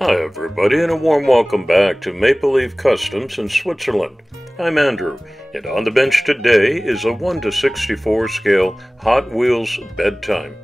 Hi, everybody, and a warm welcome back to Maple Leaf Customs in Switzerland. I'm Andrew, and on the bench today is a 1 to 64 scale Hot Wheels Bedtime.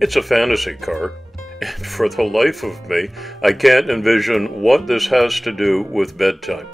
It's a fantasy car, and for the life of me, I can't envision what this has to do with bedtime.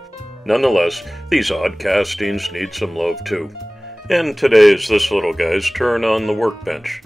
Nonetheless, these odd castings need some love too. And today is this little guy's turn on the workbench.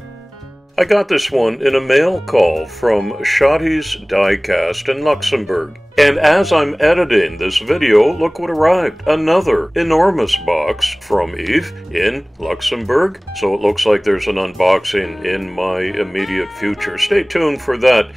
I got this one in a mail call from Schotty's Diecast in Luxembourg. And as I'm editing this video, look what arrived. Another enormous box from Eve in Luxembourg. So it looks like there's an unboxing in my immediate future. Stay tuned for that.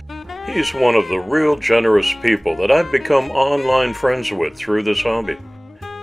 He's one of the real generous people that I've become online friends with through this hobby.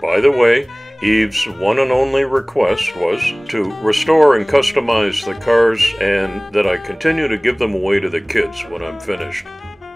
By the way, Eve's one and only request was to restore and customize the cars and that I continue to give them away to the kids when I'm finished.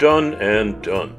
Done and done.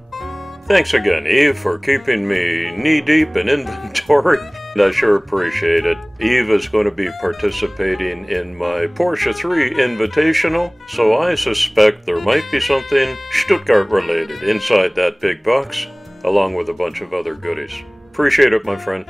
Thanks again, Eve, for keeping me knee deep in inventory. I sure appreciate it. Eve is going to be participating in my Porsche 3 Invitational, so I suspect there might be something Stuttgart related inside that big box, along with a bunch of other goodies. Appreciate it, my friend.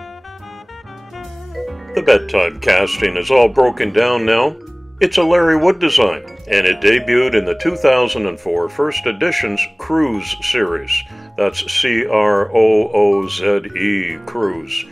The bedtime casting is all broken down now. It's a Larry Wood design, and it debuted in the 2004 First Editions Crooze series. That's C R O O Z E, Crooze.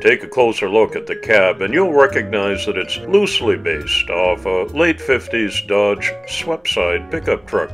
Take a closer look at the cab, and you'll recognize that it's loosely based off a late 50s Dodge Sweptside pickup truck.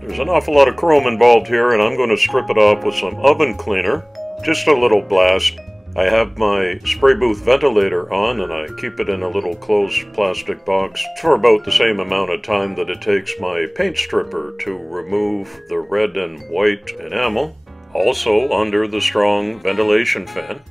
There's an awful lot of chrome involved here, and I'm going to strip it off with some oven cleaner. Just a little blast. I have my spray booth ventilator on and I keep it in a little closed plastic box for about the same amount of time that it takes my paint stripper to remove the red and white enamel, also under the strong ventilation fan.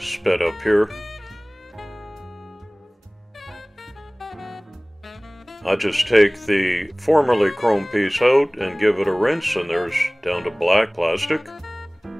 Sped up here. I just take the formerly chrome piece out and give it a rinse and there's down to black plastic.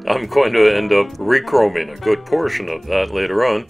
I'm going to end up rechroming a good portion of that later on.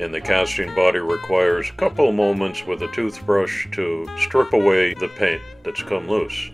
And the casting body requires a couple moments with a toothbrush to strip away the paint that's come loose.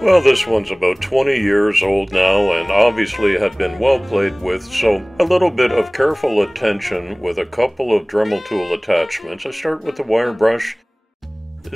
Well, this one's about 20 years old now and obviously had been well played with, so a little bit of careful attention with a couple of Dremel tool attachments. I start with the wire brush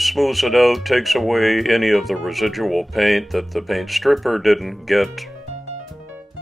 smooths it out, takes away any of the residual paint that the paint stripper didn't get.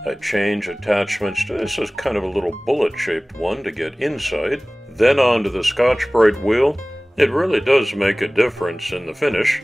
I change attachments. This is kind of a little bullet-shaped one to get inside. Then onto the Scotch-Brite wheel. It really does make a difference in the finish.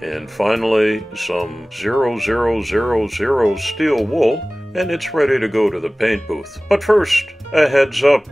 And finally, some 0000 steel wool, and it's ready to go to the paint booth. But first, a heads up.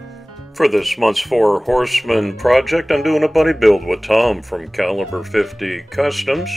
For this month's Four Horsemen project, I'm doing a buddy build with Tom from Calibre 50 Customs.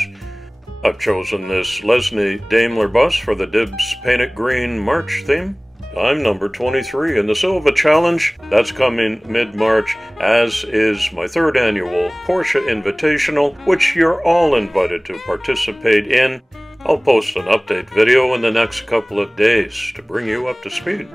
I've chosen this Lesney Daimler bus for the Dibs Paint It Green March theme. I'm number 23 in the Silva Challenge. That's coming mid-March, as is my third annual Porsche Invitational, which you're all invited to participate in. I'll post an update video in the next couple of days to bring you up to speed.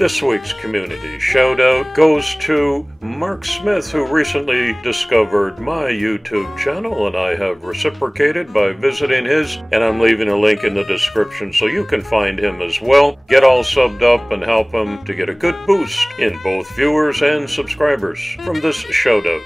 This week's community shout out goes to Mark Smith, who recently discovered my YouTube channel, and I have reciprocated by visiting his. And I'm leaving a link in the description so you can find him as well. Get all subbed up and help him to get a good boost in both viewers and subscribers from this shout out.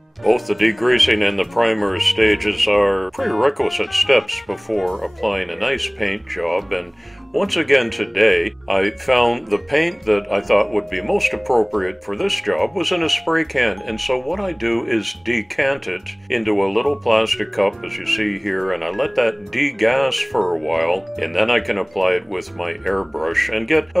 Both the degreasing and the primer stages are prerequisite steps before applying a nice paint job, and once again today, I found the paint that I thought would be most appropriate for this job was in a spray can. And so what I do is decant it into a little plastic cup, as you see here, and I let that degas for a while, and then I can apply it with my airbrush and get a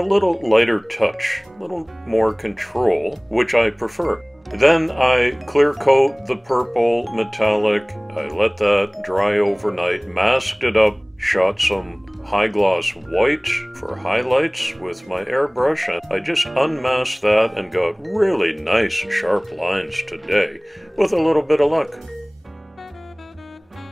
little lighter touch, a little more control, which I prefer. Then I clear coat the purple metallic. I let that dry overnight, masked it up, shot some high gloss white for highlights with my airbrush and I just unmasked that and got really nice sharp lines today with a little bit of luck.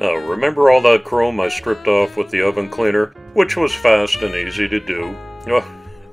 Now remember all that chrome I stripped off with the oven cleaner, which was fast and easy to do?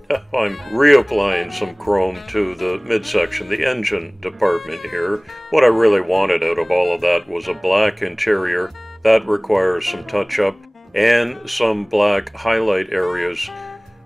I'm reapplying some chrome to the midsection, the engine department here. What I really wanted out of all of that was a black interior. That requires some touch up and some black highlight areas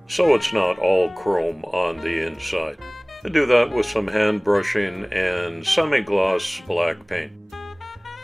so it's not all chrome on the inside. I do that with some hand brushing and semi-gloss black paint.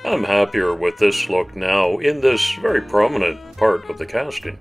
I'm happier with this look now in this very prominent part of the casting.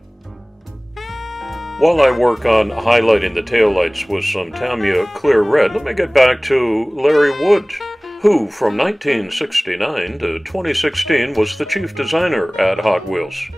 While I work on highlighting the taillights with some Tamiya Clear Red, let me get back to Larry Wood, who from 1969 to 2016 was the chief designer at Hot Wheels.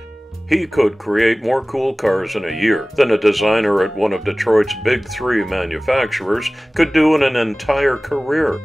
He could create more cool cars in a year than a designer at one of Detroit's big three manufacturers could do in an entire career.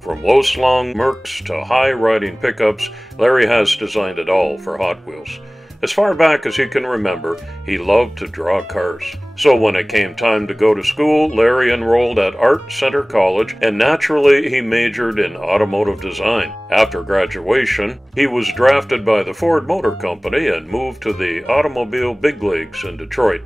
From low slung Mercs to high riding pickups, Larry has designed it all for Hot Wheels. As far back as he can remember, he loved to draw cars. So when it came time to go to school, Larry enrolled at Art Center College and naturally he majored in automotive design. After graduation, he was drafted by the Ford Motor Company and moved to the automobile big leagues in Detroit.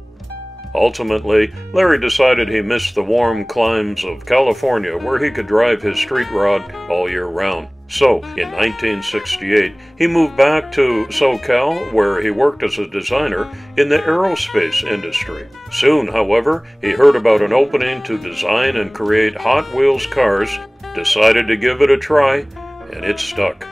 Ultimately, Larry decided he missed the warm climes of California where he could drive his street rod all year round. So, in 1968, he moved back to SoCal, where he worked as a designer in the aerospace industry. Soon, however, he heard about an opening to design and create Hot Wheels cars, decided to give it a try, and it stuck.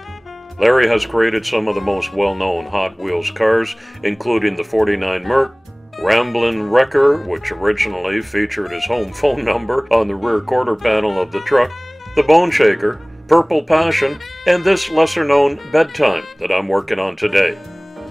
Larry has created some of the most well known Hot Wheels cars, including the 49 Merc, Ramblin' Wrecker, which originally featured his home phone number on the rear quarter panel of the truck, the Bone Shaker, Purple Passion, and this lesser known Bedtime that I'm working on today.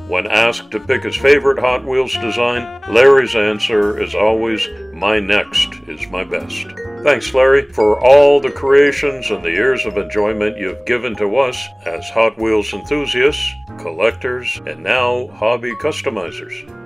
When asked to pick his favorite Hot Wheels design, Larry's answer is always, My next is my best. Thanks, Larry, for all the creations and the years of enjoyment you've given to us as Hot Wheels enthusiasts, collectors, and now hobby customizers.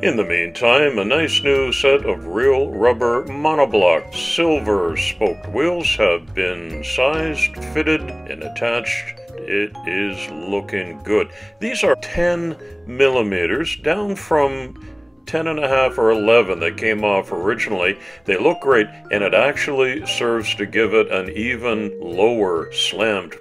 In the meantime, a nice new set of real rubber monoblock silver spoked wheels have been sized, fitted, and attached. It is looking good. These are 10 millimeters down from 10 and a half or 11 that came off originally. They look great and it actually serves to give it an even lower slammed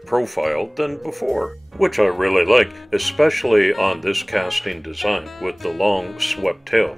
profile than before, which I really like, especially on this casting design with the long swept tail.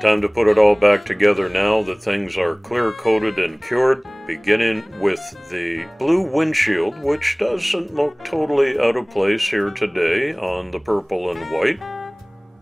Time to put it all back together now that things are clear coated and cured, beginning with the blue windshield, which doesn't look totally out of place here today on the purple and white.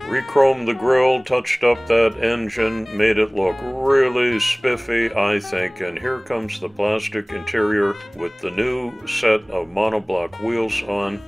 Rechromed the grille, touched up that engine, made it look really spiffy, I think, and here comes the plastic interior with the new set of monoblock wheels on.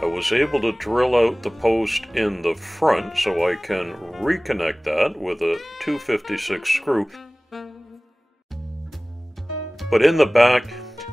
I was able to drill out the post in the front so I can reconnect that with a 256 screw. But in the back,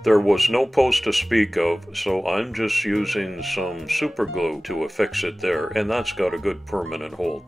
there was no post to speak of, so I'm just using some super glue to affix it there, and that's got a good permanent hold.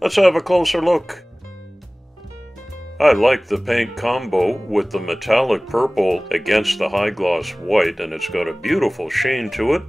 Let's have a closer look. I like the paint combo with the metallic purple against the high gloss white, and it's got a beautiful sheen to it.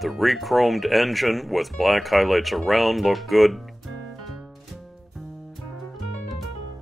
The rechromed engine with black highlights around look good.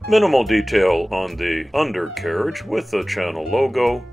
Minimal detail on the undercarriage with the channel logo.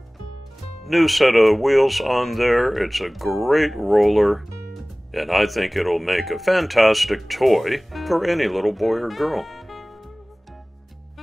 New set of wheels on there. It's a great roller and I think it'll make a fantastic toy for any little boy or girl.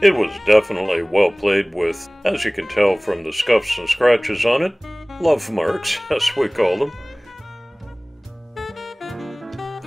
It was definitely well played with, as you can tell from the scuffs and scratches on it, love marks, as we call them.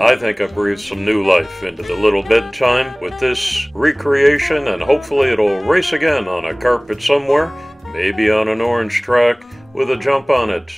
I think I breathed some new life into the little bedtime with this recreation, and hopefully it'll race again on a carpet somewhere, maybe on an orange track with a jump on it.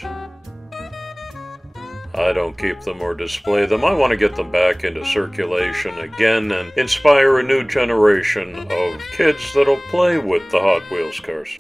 I don't keep them or display them. I want to get them back into circulation again and inspire a new generation of kids that'll play with the Hot Wheels cars.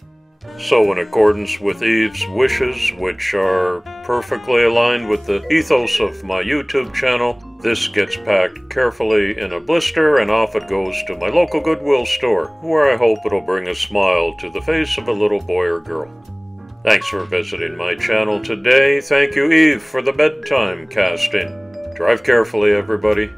So, in accordance with Eve's wishes, which are perfectly aligned with the ethos of my YouTube channel, this gets packed carefully in a blister and off it goes to my local Goodwill store, where I hope it'll bring a smile to the face of a little boy or girl. Thanks for visiting my channel today. Thank you, Eve, for the bedtime casting. Drive carefully, everybody.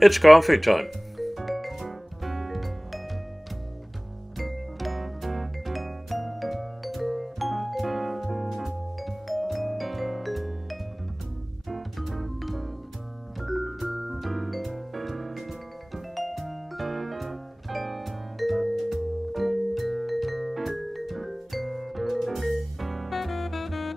It's coffee time.